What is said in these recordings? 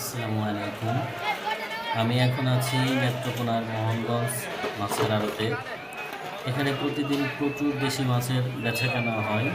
আসসালামু আলাইকুম আমি এখন আছি নেত্রকোনার মোহনগঞ্জ মাছের আড়তে। এখানে প্রতিদিন প্রচুর বেশি মাছের বেচা কেনা হয়।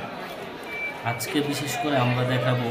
আজকে বিশেষ করে আমরা দেখাবো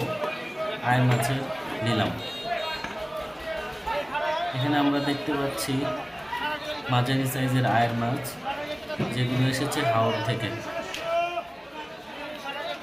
আয় মাছের নিলাম। এখানে আমরা দেখতে পাচ্ছি মাঝারি সাইজের আয়ের মাছ, যেগুলো এসেছে হাওড় থেকে।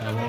এবং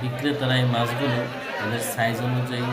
বিক্রেতারা এই মাছগুলো, তাদের সাইজ অনুযায়ী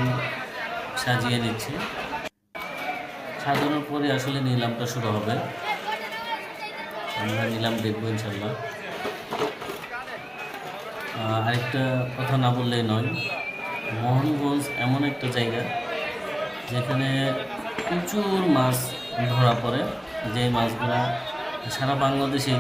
সাজিয়ে নিচ্ছে। সাজানোর পরে আসলে নিলামটা শুরু হবে। আমরা নিলাম দেখব ইনশাল্লাহ আরেকটা কথা না বললেই নয়, মোহনগঞ্জ এমন একটা জায়গা যেখানে প্রচুর মাছ ধরা পড়ে যে মাছগুলা সারা বাংলাদেশে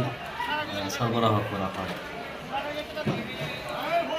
সরবরাহ করা হয়।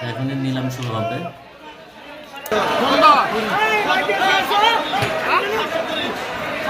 এখনই নিলাম শুরু হবে।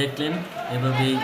দেখলেন, এভাবেই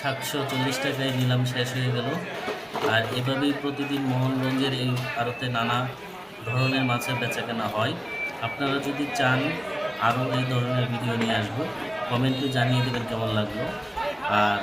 সাতশো চল্লিশ টাকায় নিলাম, শেষ হয়ে গেল। আর এভাবেই প্রতিদিন মোহনগঞ্জের এই ভারতে নানা ধরনের মাছের বেচাকেনা হয়। আপনারা যদি চান, আরও এই ধরনের ভিডিও নিয়ে আসব। কমেন্টে জানিয়ে দেবেন কেমন লাগল। আর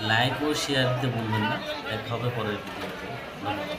লাইক ও শেয়ার দিতে ভুলবেন না। দেখা হবে পরের ভিডিওতে ধন্যবাদ।